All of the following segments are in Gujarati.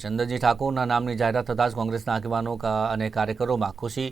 ચંદનજી ઠાકોરના નામની જાહેરાત થતાં જ કોંગ્રેસના આગેવાનો અને કાર્યકરોમાં ખુશી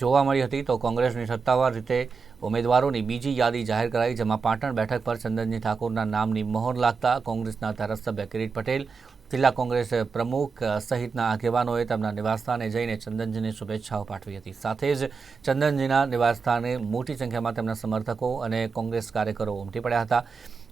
જોવા મળી હતી. તો કોંગ્રેસની સત્તાવાર રીતે ઉમેદવારોની બીજી યાદી જાહેર કરાઈ, જેમાં પાટણ બેઠક પર ચંદનજી ઠાકોરના નામની મહોર લાગતા કોંગ્રેસના ધારાસભ્ય કિરીટ પટેલ, જિલ્લા કોંગ્રેસ પ્રમુખ સહિતના આગેવાનોએ તેમના નિવાસસ્થાને જઈને ચંદનજીને શુભેચ્છાઓ પાઠવી હતી. સાથે જ ચંદનજીના નિવાસસ્થાને મોટી સંખ્યામાં તેમના સમર્થકો અને કોંગ્રેસ કાર્યકરો ઉમટી પડ્યા હતા.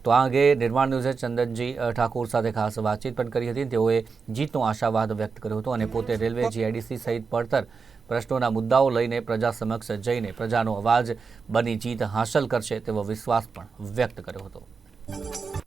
તો આ અંગે નિર્માણ ન્યૂઝે ચંદનજી ઠાકોર સાથે ખાસ વાતચીત પણ કરી હતી. તેઓએ જીતનો આશાવાદ વ્યક્ત કર્યો હતો અને પોતે રેલવે જીઆઈડીસી સહિત પડતર પ્રશ્નોના મુદ્દાઓ લઈને પ્રજા સમક્ષ જઈને પ્રજાનો અવાજ બની જીત હાંસલ કરશે તેવો વિશ્વાસ પણ વ્યક્ત કર્યો હતો.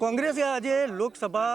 કોંગ્રેસે આજે લોકસભા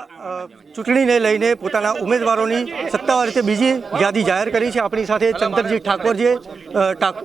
ચૂંટણીને લઈને પોતાના ઉમેદવારોની સત્તાવાર રીતે બીજી યાદી જાહેર કરી છે. આપણી સાથે ચંદ્રજી ઠાકોર જે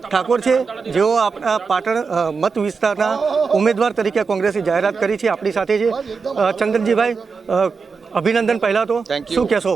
ઠાકોર છે જેઓ આપણા પાટણ મત વિસ્તારના ઉમેદવાર તરીકે કોંગ્રેસે જાહેરાત કરી છે. આપણી સાથે છે ચંદ્રજીભાઈ અભિનંદન પહેલાં તો. શું કહેશો?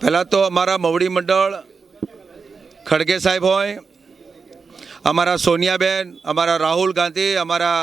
પહેલાં તો અમારા મવડી મંડળ ખડગે સાહેબ હોય અમારા સોનિયાબેન અમારા રાહુલ ગાંધી અમારા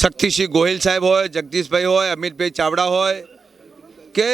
શક્તિસિંહ ગોહિલ સાહેબ હોય જગદીશભાઈ હોય અમિતભાઈ ચાવડા હોય કે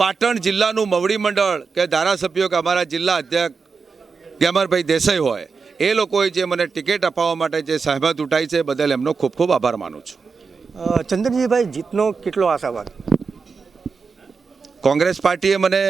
પાટણ જિલ્લાનું મવડી મંડળ કે ધારાસભ્યો કે અમારા જિલ્લા અધ્યક્ષ ગેમરભાઈ દેસાઈ હોય એ લોકોએ જે મને ટિકિટ અપાવવા માટે જે સહેમત ઉઠાઈ છે બદલ એમનો ખૂબ ખૂબ આભાર માનું છું. ચંદ્રજીભાઈ જીતનો કેટલો આશાવાદ? કોંગ્રેસ પાર્ટીએ મને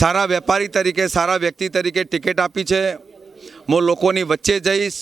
સારા વેપારી તરીકે સારા વ્યક્તિ તરીકે ટિકિટ આપી છે. હું લોકોની વચ્ચે જઈશ.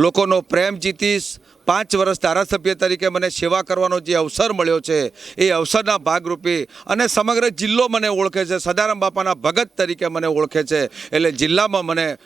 લોકોનો પ્રેમ જીતીશ. પાંચ વર્ષ ધારાસભ્ય તરીકે મને સેવા કરવાનો જે અવસર મળ્યો છે એ અવસરના ભાગરૂપે અને સમગ્ર જિલ્લો મને ઓળખે છે. સદારામ બાપાના ભગત તરીકે મને ઓળખે છે. એટલે જિલ્લામાં મને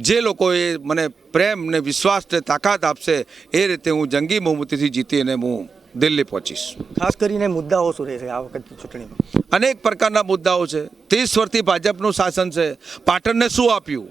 જે લોકોએ મને પ્રેમ ને વિશ્વાસને તાકાત આપશે એ રીતે હું જંગી બહુમતીથી જીતીને હું દિલ્હી પહોંચીશ. ખાસ કરીને મુદ્દાઓ શું રહેશે આ વખતે ચૂંટણીમાં? અનેક પ્રકારના મુદ્દાઓ છે. ત્રીસ વર્ષથી ભાજપનું શાસન છે. પાટણને શું આપ્યું?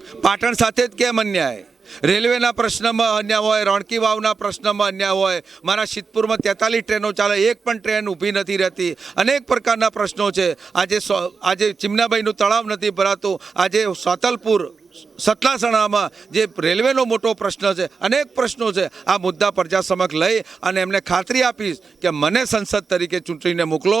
પાટણ સાથે જ કેમ અન્યાય? રેલવેના પ્રશ્નમાં અન્યાય હોય, રણકી વાવના પ્રશ્નમાં અન્યાય હોય, મારા સિદ્ધપુરમાં તેતાલીસ ટ્રેનો ચાલે, એક પણ ટ્રેન ઊભી નથી રહેતી. અનેક પ્રકારના પ્રશ્નો છે. આજે આજે ચિમનાબાઈનું તળાવ નથી ભરાતું. આજે સોતલપુર સતલાસણામાં જે રેલવેનો મોટો પ્રશ્ન છે અનેક પ્રશ્નો છે આ મુદ્દા પ્રજા સમક્ષ લઈ અને એમને ખાતરી આપીશ કે મને સંસદ તરીકે ચૂંટણીને મોકલો.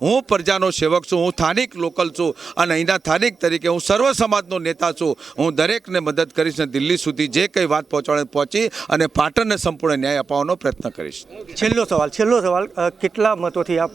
હું પ્રજાનો સેવક છું હું સ્થાનિક લોકલ છું અને અહીંના સ્થાનિક તરીકે હું સર્વ સમાજનો નેતા છું. હું દરેકને મદદ કરીશ ને દિલ્હી સુધી જે કંઈ વાત પહોંચાડે પહોંચી અને પાટણને સંપૂર્ણ ન્યાય અપાવવાનો પ્રયત્ન કરીશ. છેલ્લો સવાલ છેલ્લો સવાલ કેટલા મતોથી આપ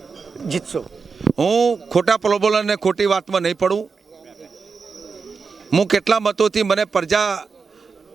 જીતશો? હું ખોટા પ્રલોભન અને ખોટી વાતમાં નહીં પડું. હું કેટલા મતોથી મને પ્રજા,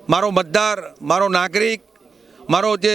મારો મતદાર, મારો નાગરિક, મારો જે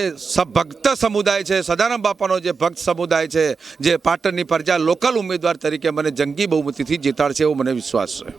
ભક્ત સમુદાય છે, સદાનંદ બાપાનો જે ભક્ત સમુદાય છે, જે પાટણની પ્રજા, લોકલ ઉમેદવાર તરીકે મને જંગી બહુમતીથી જીતાડશે એવો મને વિશ્વાસ છે.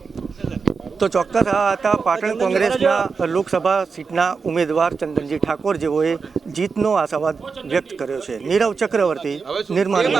તો ચોક્કસ આ હતા પાટણ કોંગ્રેસના લોકસભા સીટના ઉમેદવાર ચંદનજી ઠાકોર જેઓએ જીતનો આશાવાદ વ્યક્ત કર્યો છે. નીરવ ચક્રવર્તી, નિર્માણ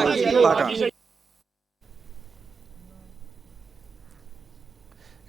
પાટણ.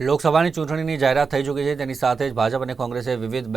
લોકસભાની ચૂંટણીની જાહેરાત થઈ ચૂકી છે. તેની સાથે જ ભાજપ અને કોંગ્રેસે વિવિધ